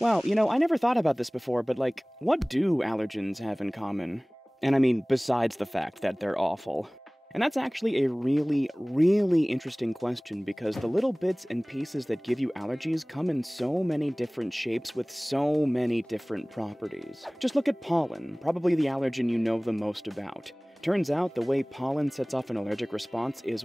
Well, you know, I never thought about this before, but like, what do allergens have in common? And I mean, besides the fact that they're awful. And that's actually a really, really interesting question because the little bits and pieces that give you allergies come in so many different shapes with so many different properties. Just look at pollen, probably the allergen you know the most about. Turns out the way pollen sets off an allergic response is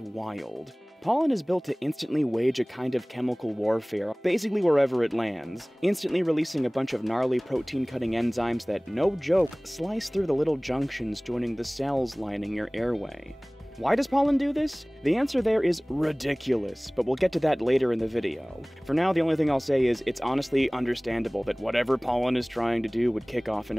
wild. Pollen is built to instantly wage a kind of chemical warfare, basically wherever it lands, instantly releasing a bunch of gnarly protein cutting enzymes that, no joke, slice through the little junctions joining the cells lining your airway. Why does pollen do this? The answer there is ridiculous, but we'll get to that later in the video. For now, the only thing I'll say is it's honestly understandable that whatever pollen is trying to do would kick off an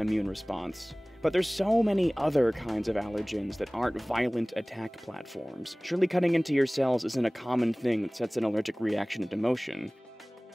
immune response. But there's so many other kinds of allergens that aren't violent attack platforms. Surely cutting into your cells isn't a common thing that sets an allergic reaction into motion.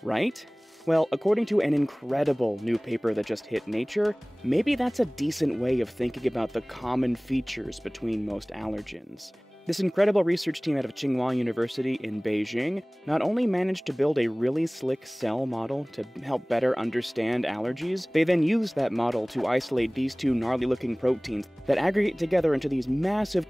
Right? Well, according to an incredible new paper that just hit Nature, maybe that's a decent way of thinking about the common features between most allergens. This incredible research team out of Tsinghua University in Beijing not only managed to build a really slick cell model to help better understand allergies, they then used that model to isolate these two gnarly looking proteins that aggregate together into these massive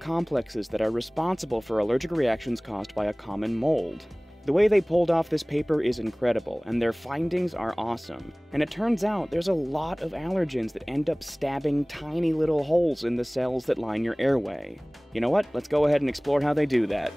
complexes that are responsible for allergic reactions caused by a common mold. The way they pulled off this paper is incredible, and their findings are awesome. And it turns out there's a lot of allergens that end up stabbing tiny little holes in the cells that line your airway. You know what? Let's go ahead and explore how they do that.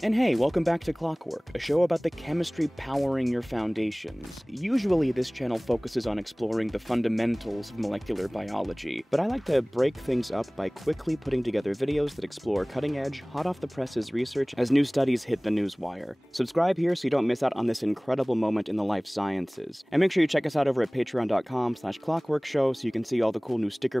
And hey, welcome back to Clockwork, a show about the chemistry powering your foundations. Usually, this channel focuses on exploring the fundamentals of molecular biology, but I like to break things up by quickly putting together videos that explore cutting edge, hot off the presses research as new studies hit the newswire. Subscribe here so you don't miss out on this incredible moment in the life sciences. And make sure you check us out over at patreon.com slash clockworkshow so you can see all the cool new sticker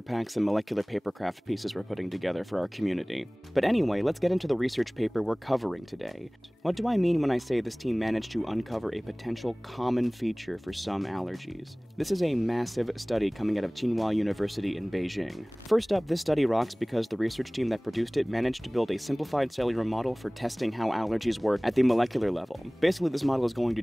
packs and molecular papercraft pieces we're putting together for our community. But anyway, let's get into the research paper we're covering today. What do I mean when I say this team managed to uncover a potential common feature for some allergies? This is a massive study coming out of Tsinghua University in Beijing. First up, this study rocks because the research team that produced it managed to build a simplified cellular model for testing how allergies work at the molecular level. Basically, this model is going to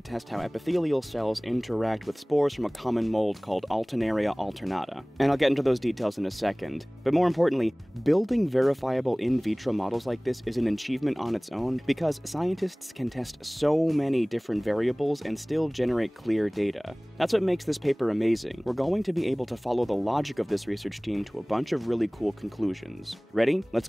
test how epithelial cells interact with spores from a common mold called Alternaria alternata. And I'll get into those details in a second. But more importantly, building verifiable in vitro models like this is an achievement on its own because scientists can test so many different variables and still generate clear data. That's what makes this paper amazing. We're going to be able to follow the logic of this research team to a bunch of really cool conclusions. Ready? Let's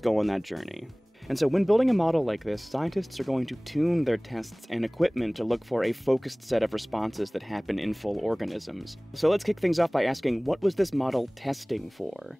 go on that journey. And so, when building a model like this, scientists are going to tune their tests and equipment to look for a focused set of responses that happen in full organisms. So, let's kick things off by asking what was this model testing for?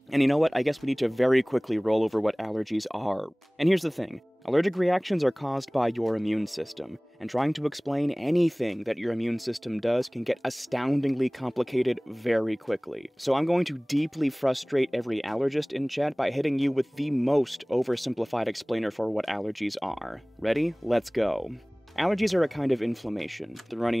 And you know what? I guess we need to very quickly roll over what allergies are. And here's the thing allergic reactions are caused by your immune system, and trying to explain anything that your immune system does can get astoundingly complicated very quickly. So I'm going to deeply frustrate every allergist in chat by hitting you with the most oversimplified explainer for what allergies are. Ready? Let's go. Allergies are a kind of inflammation. The runny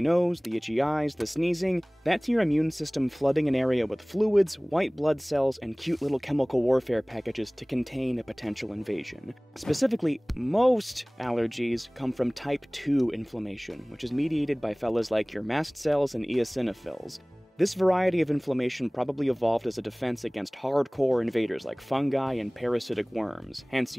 nose, the itchy eyes, the sneezing, that's your immune system flooding an area with fluids, white blood cells, and cute little chemical warfare packages to contain a potential invasion. Specifically, most allergies come from type 2 inflammation, which is mediated by fellas like your mast cells and eosinophils. This variety of inflammation probably evolved as a defense against hardcore invaders like fungi and parasitic worms, hence,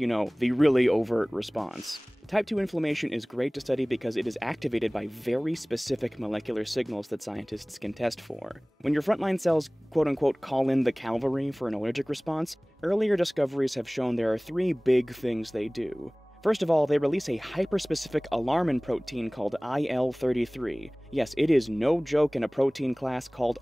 you know, the really overt response. Type 2 inflammation is great to study because it is activated by very specific molecular signals that scientists can test for. When your frontline cells quote unquote call in the cavalry for an allergic response, earlier discoveries have shown there are three big things they do. First of all, they release a hyperspecific alarmin protein called IL33. Yes, it is no joke in a protein class called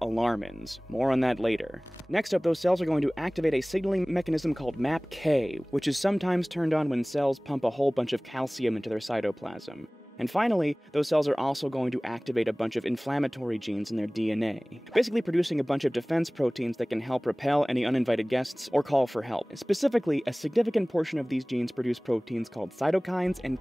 alarmins. More on that later. Next up, those cells are going to activate a signaling mechanism called MAPK, which is sometimes turned on when cells pump a whole bunch of calcium into their cytoplasm. And finally, those cells are also going to activate a bunch of inflammatory genes in their DNA, basically producing a bunch of defense proteins that can help repel any uninvited guests or call for help. Specifically, a significant portion of these genes produce proteins called cytokines and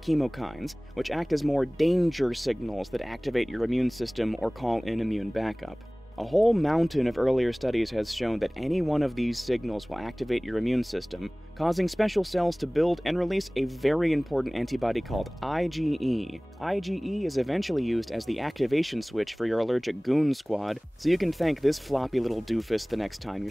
chemokines, which act as more danger signals that activate your immune system or call in immune backup. A whole mountain of earlier studies has shown that any one of these signals will activate your immune system, causing special cells to build and release a very important antibody called IgE. IgE is eventually used as the activation switch for your allergic goon squad, so you can thank this floppy little doofus the next time you're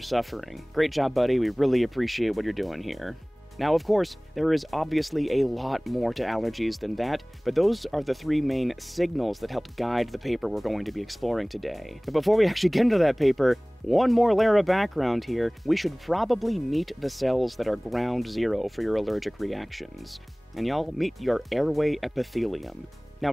suffering. Great job, buddy. We really appreciate what you're doing here. Now, of course, there is obviously a lot more to allergies than that, but those are the three main signals that helped guide the paper we're going to be exploring today. But before we actually get into that paper, one more layer of background here, we should probably meet the cells that are ground zero for your allergic reactions. And y'all, meet your airway epithelium. Now,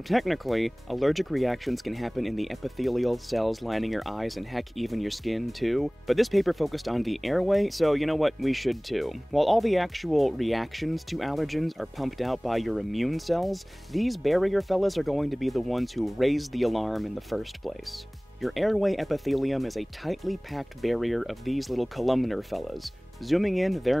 technically, allergic reactions can happen in the epithelial cells lining your eyes and heck, even your skin too, but this paper focused on the airway, so you know what, we should too. While all the actual reactions to allergens are pumped out by your immune cells, these barrier fellas are going to be the ones who raise the alarm in the first place. Your airway epithelium is a tightly packed barrier of these little columnar fellas, Zooming in, their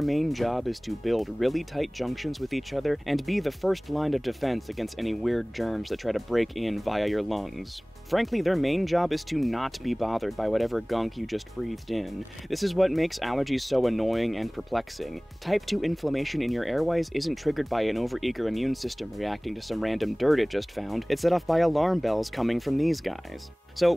main job is to build really tight junctions with each other and be the first line of defense against any weird germs that try to break in via your lungs. Frankly, their main job is to not be bothered by whatever gunk you just breathed in. This is what makes allergies so annoying and perplexing. Type 2 inflammation in your airways isn't triggered by an overeager immune system reacting to some random dirt it just found, it's set off by alarm bells coming from these guys. So,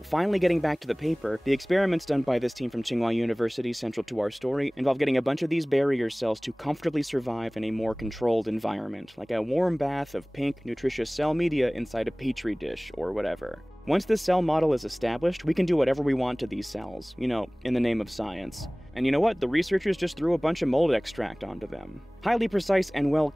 finally getting back to the paper, the experiments done by this team from Tsinghua University central to our story involve getting a bunch of these barrier cells to comfortably survive in a more controlled environment, like a warm bath of pink, nutritious cell media inside a petri dish or whatever. Once this cell model is established, we can do whatever we want to these cells, you know, in the name of science. And you know what? The researchers just threw a bunch of mold extract onto them. Highly precise and well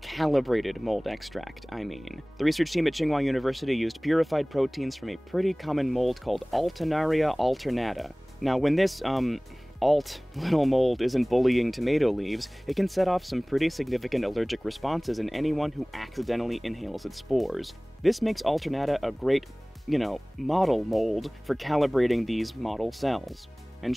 calibrated mold extract, I mean. The research team at Tsinghua University used purified proteins from a pretty common mold called Alternaria alternata. Now, when this, um, alt little mold isn't bullying tomato leaves, it can set off some pretty significant allergic responses in anyone who accidentally inhales its spores. This makes Alternata a great, you know, model mold for calibrating these model cells. And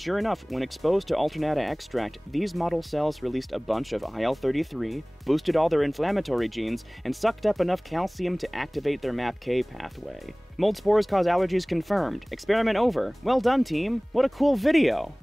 sure enough, when exposed to Alternata extract, these model cells released a bunch of IL-33, boosted all their inflammatory genes, and sucked up enough calcium to activate their MAPK pathway. Mold spores cause allergies confirmed. Experiment over. Well done, team. What a cool video.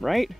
Right?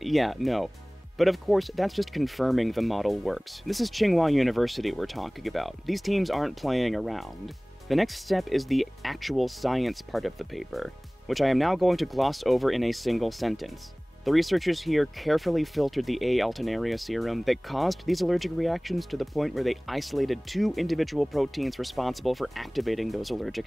Yeah, no. But of course, that's just confirming the model works. This is Tsinghua University we're talking about. These teams aren't playing around. The next step is the actual science part of the paper which I am now going to gloss over in a single sentence. The researchers here carefully filtered the A. alternaria serum that caused these allergic reactions to the point where they isolated two individual proteins responsible for activating those allergic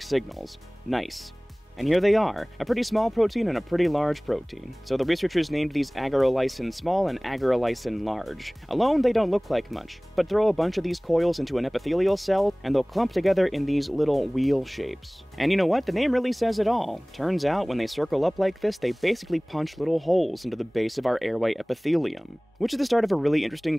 signals. Nice. And here they are, a pretty small protein and a pretty large protein. So the researchers named these aegerolysin small and aegerolysin large. Alone, they don't look like much, but throw a bunch of these coils into an epithelial cell, and they'll clump together in these little wheel shapes. And you know what? The name really says it all. Turns out, when they circle up like this, they basically punch little holes into the base of our airway epithelium. Which is the start of a really interesting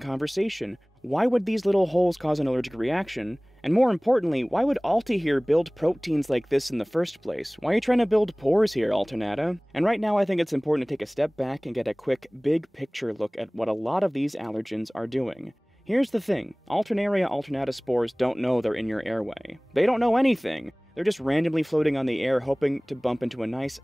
conversation. Why would these little holes cause an allergic reaction? And more importantly, why would Alti here build proteins like this in the first place? Why are you trying to build pores here, Alternata? And right now I think it's important to take a step back and get a quick, big picture look at what a lot of these allergens are doing. Here's the thing, Alternaria alternata spores don't know they're in your airway. They don't know anything. They're just randomly floating on the air hoping to bump into a nice,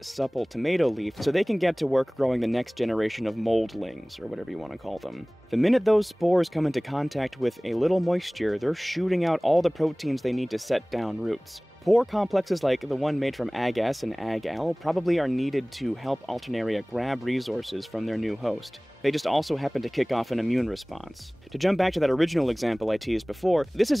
supple tomato leaf so they can get to work growing the next generation of moldlings, or whatever you want to call them. The minute those spores come into contact with a little moisture, they're shooting out all the proteins they need to set down roots. Pore complexes like the one made from Ag-S and Ag-L probably are needed to help Alternaria grab resources from their new host. They just also happen to kick off an immune response. To jump back to that original example I teased before, this is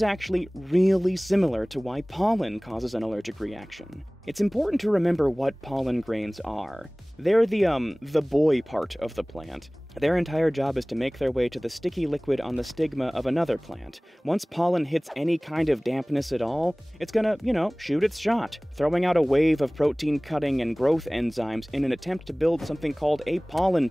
actually really similar to why pollen causes an allergic reaction. It's important to remember what pollen grains are. They're the, um, the boy part of the plant. Their entire job is to make their way to the sticky liquid on the stigma of another plant. Once pollen hits any kind of dampness at all, it's gonna, you know, shoot its shot, throwing out a wave of protein cutting and growth enzymes in an attempt to build something called a pollen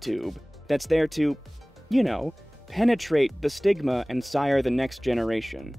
tube that's there to, you know, penetrate the stigma and sire the next generation.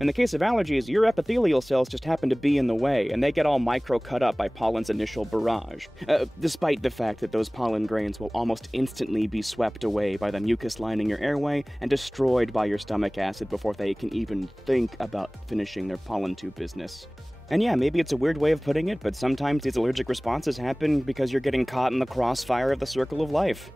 In the case of allergies, your epithelial cells just happen to be in the way, and they get all micro cut up by pollen's initial barrage, uh, despite the fact that those pollen grains will almost instantly be swept away by the mucus lining your airway and destroyed by your stomach acid before they can even think about finishing their pollen tube business. And yeah, maybe it's a weird way of putting it, but sometimes these allergic responses happen because you're getting caught in the crossfire of the circle of life.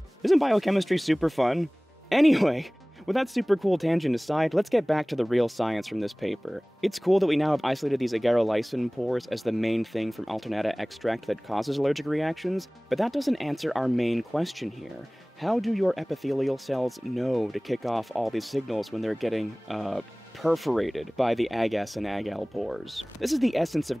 Isn't biochemistry super fun? Anyway, with that super cool tangent aside, let's get back to the real science from this paper. It's cool that we now have isolated these aegerolysin pores as the main thing from Alternata extract that causes allergic reactions, but that doesn't answer our main question here. How do your epithelial cells know to kick off all these signals when they're getting, uh, perforated by the Ag-S and Ag-L pores. This is the essence of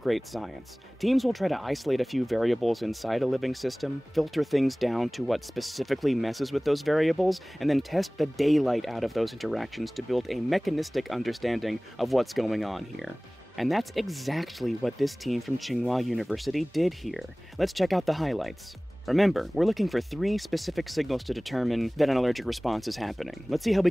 great science. Teams will try to isolate a few variables inside a living system, filter things down to what specifically messes with those variables, and then test the daylight out of those interactions to build a mechanistic understanding of what's going on here. And that's exactly what this team from Tsinghua University did here. Let's check out the highlights. Remember, we're looking for three specific signals to determine that an allergic response is happening. Let's see how we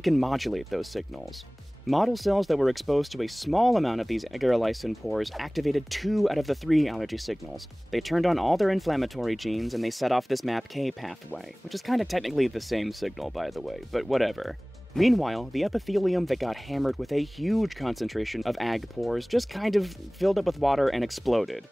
can modulate those signals. Model cells that were exposed to a small amount of these aegerolysin pores activated two out of the three allergy signals. They turned on all their inflammatory genes and they set off this MAPK pathway, which is kind of technically the same signal, by the way, but whatever. Meanwhile, the epithelium that got hammered with a huge concentration of ag pores just kind of filled up with water and exploded.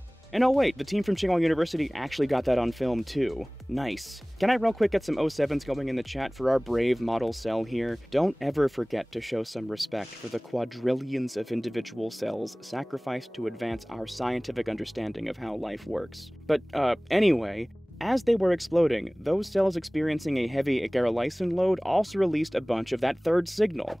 And oh wait, the team from Tsinghua University actually got that on film too. Nice. Can I real quick get some 07s going in the chat for our brave model cell here? Don't ever forget to show some respect for the quadrillions of individual cells sacrificed to advance our scientific understanding of how life works. But, uh, anyway, as they were exploding, those cells experiencing a heavy aegerolysin load also released a bunch of that third signal,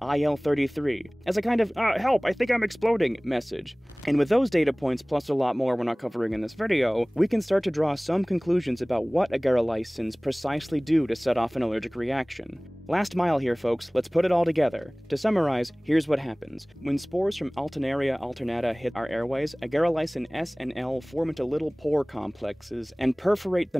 IL-33, as a kind of, uh, help, I think I'm exploding message. And with those data points, plus a lot more we're not covering in this video, we can start to draw some conclusions about what aegerolysins precisely do to set off an allergic reaction. Last mile here, folks, let's put it all together. To summarize, here's what happens. When spores from Alternaria alternata hit our airways, aegerolysin S and L form into little pore complexes and perforate the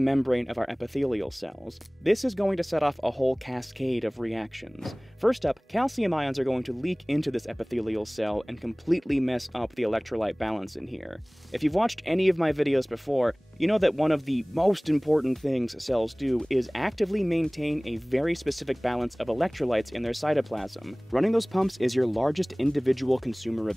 membrane of our epithelial cells. This is going to set off a whole cascade of reactions. First up, calcium ions are going to leak into this epithelial cell and completely mess up the electrolyte balance in here. If you've watched any of my videos before, you know that one of the most important things cells do is actively maintain a very specific balance of electrolytes in their cytoplasm. Running those pumps is your largest individual consumer of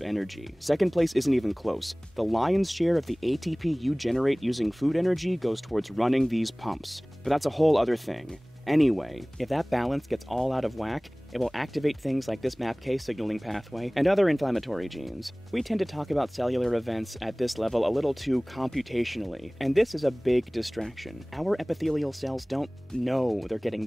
energy. Second place isn't even close. The lion's share of the ATP you generate using food energy goes towards running these pumps. But that's a whole other thing. Anyway, if that balance gets all out of whack, it will activate things like this MAPK signaling pathway and other inflammatory genes. We tend to talk about cellular events at this level a little too computationally, and this is a big distraction. Our epithelial cells don't know they're getting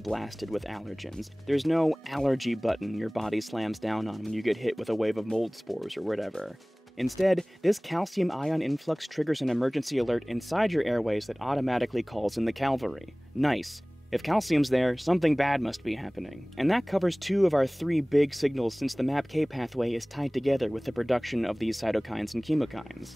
blasted with allergens. There's no allergy button your body slams down on when you get hit with a wave of mold spores or whatever. Instead, this calcium ion influx triggers an emergency alert inside your airways that automatically calls in the cavalry. Nice. If calcium's there, something bad must be happening. And that covers two of our three big signals since the MAPK pathway is tied together with the production of these cytokines and chemokines.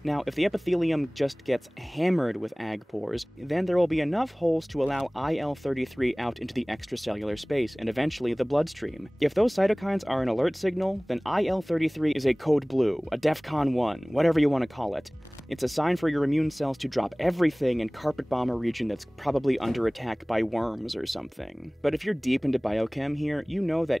Now, if the epithelium just gets hammered with ag pores, then there will be enough holes to allow IL-33 out into the extracellular space and eventually the bloodstream. If those cytokines are an alert signal, then IL-33 is a code blue, a DEFCON 1, whatever you want to call it. It's a sign for your immune cells to drop everything and carpet bomb a region that's probably under attack by worms or something. But if you're deep into biochem here, you know that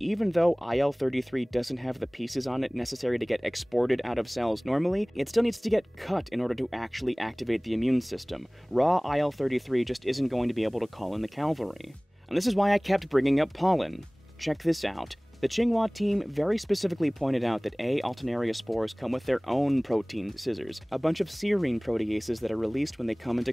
even though IL-33 doesn't have the pieces on it necessary to get exported out of cells normally, it still needs to get cut in order to actually activate the immune system. Raw IL-33 just isn't going to be able to call in the cavalry. And this is why I kept bringing up pollen. Check this out. The Tsinghua team very specifically pointed out that A. alternaria spores come with their own protein scissors, a bunch of serine proteases that are released when they come into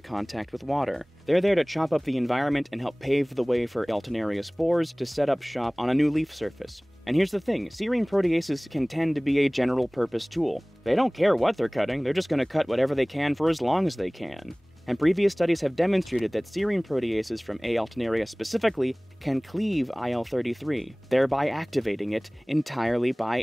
contact with water. They're there to chop up the environment and help pave the way for alternaria spores to set up shop on a new leaf surface. And here's the thing, serine proteases can tend to be a general purpose tool. They don't care what they're cutting, they're just going to cut whatever they can for as long as they can. And previous studies have demonstrated that serine proteases from A. alternaria specifically can cleave IL-33, thereby activating it entirely by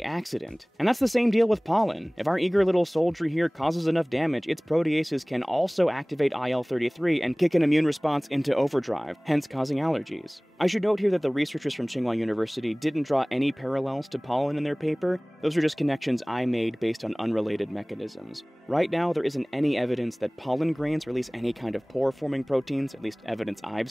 accident. And that's the same deal with pollen. If our eager little soldier here causes enough damage, its proteases can also activate IL-33 and kick an immune response into overdrive, hence causing allergies. I should note here that the researchers from Tsinghua University didn't draw any parallels to pollen in their paper, those are just connections I made based on unrelated mechanisms. Right now, there isn't any evidence that pollen grains release any kind of pore forming proteins, at least evidence I've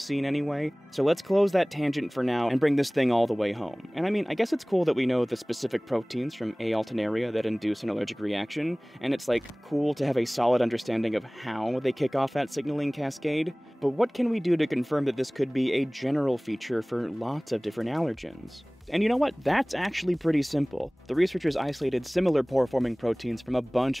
seen anyway. So let's close that tangent for now and bring this thing all the way home. And I mean, I guess it's cool that we know the specific proteins from A. alternaria that induce an allergic reaction, and it's like cool to have a solid understanding of how they kick off that signaling cascade. But what can we do to confirm that this could be a general feature for lots of different allergens? And you know what? That's actually pretty simple. The researchers isolated similar pore-forming proteins from a bunch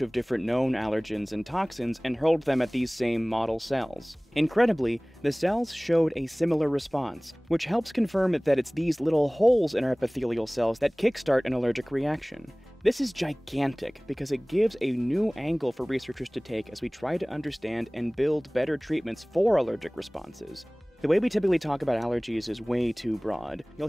of different known allergens and toxins and hurled them at these same model cells. Incredibly, the cells showed a similar response, which helps confirm that it's these little holes in our epithelial cells that kickstart an allergic reaction. This is gigantic because it gives a new angle for researchers to take as we try to understand and build better treatments for allergic responses. The way we typically talk about allergies is way too broad. You'll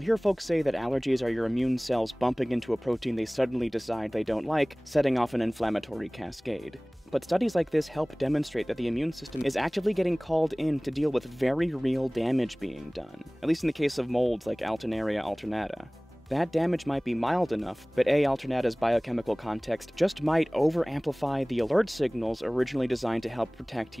hear folks say that allergies are your immune cells bumping into a protein they suddenly decide they don't like, setting off an inflammatory cascade. But studies like this help demonstrate that the immune system is actively getting called in to deal with very real damage being done, at least in the case of molds like Alternaria alternata. That damage might be mild enough, but A. alternata's biochemical context just might over-amplify the alert signals originally designed to help protect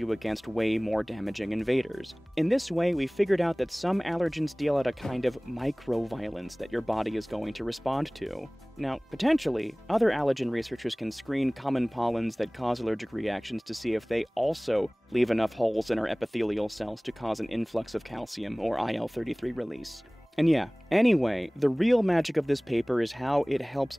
you against way more damaging invaders. In this way, we figured out that some allergens deal out a kind of micro-violence that your body is going to respond to. Now, potentially, other allergen researchers can screen common pollens that cause allergic reactions to see if they also leave enough holes in our epithelial cells to cause an influx of calcium or IL-33 release. And yeah, anyway, the real magic of this paper is how it helps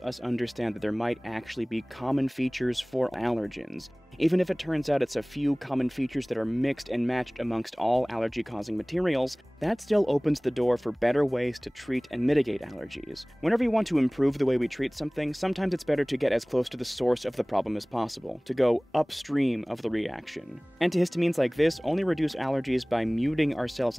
us understand that there might actually be common features for allergens, even if it turns out it's a few common features that are mixed and matched amongst all allergy causing materials, that still opens the door for better ways to treat and mitigate allergies. Whenever you want to improve the way we treat something, sometimes it's better to get as close to the source of the problem as possible, to go upstream of the reaction. Antihistamines like this only reduce allergies by muting our cell's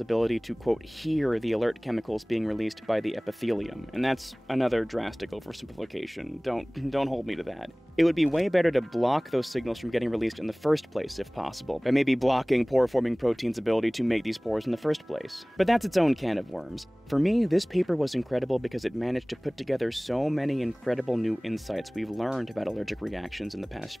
ability to, quote, hear the alert chemicals being released by the epithelium, and that's another drastic oversimplification. Don't, don't hold me to that. It would be way better to block those signals from getting getting released in the first place, if possible, by maybe blocking pore-forming protein's ability to make these pores in the first place. But that's its own can of worms. For me, this paper was incredible because it managed to put together so many incredible new insights we've learned about allergic reactions in the past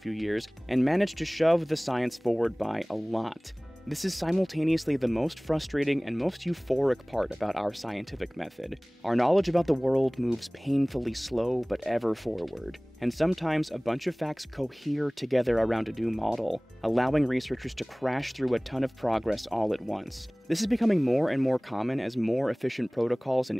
few years, and managed to shove the science forward by a lot. This is simultaneously the most frustrating and most euphoric part about our scientific method. Our knowledge about the world moves painfully slow but ever forward, and sometimes a bunch of facts cohere together around a new model, allowing researchers to crash through a ton of progress all at once. This is becoming more and more common as more efficient protocols and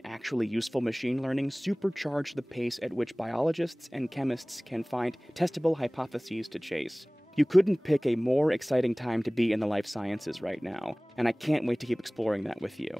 actually useful machine learning supercharge the pace at which biologists and chemists can find testable hypotheses to chase. You couldn't pick a more exciting time to be in the life sciences right now, and I can't wait to keep exploring that with you.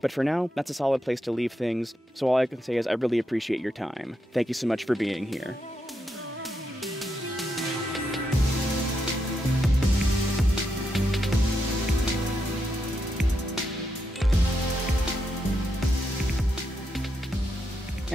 But for now, that's a solid place to leave things, so all I can say is I really appreciate your time. Thank you so much for being here.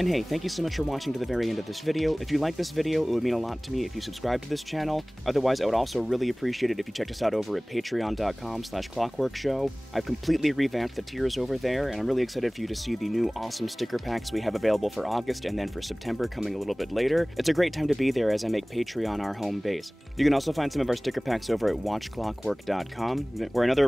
And hey, thank you so much for watching to the very end of this video. If you like this video, it would mean a lot to me if you subscribe to this channel. Otherwise, I would also really appreciate it if you checked us out over at patreon.com slash clockworkshow. I've completely revamped the tiers over there, and I'm really excited for you to see the new awesome sticker packs we have available for August and then for September coming a little bit later. It's a great time to be there as I make Patreon our home base. You can also find some of our sticker packs over at watchclockwork.com, where another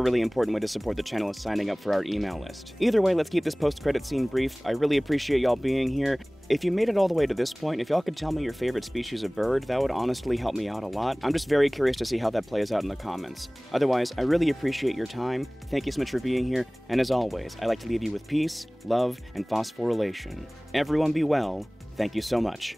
really important way to support the channel is signing up for our email list. Either way, let's keep this post-credit scene brief. I really appreciate y'all being here. If you made it all the way to this point, if y'all could tell me your favorite species of bird, that would honestly help me out a lot. I'm just very curious to see how that plays out in the comments. Otherwise, I really appreciate your time. Thank you so much for being here, and as always, I like to leave you with peace, love, and phosphorylation. Everyone be well. Thank you so much.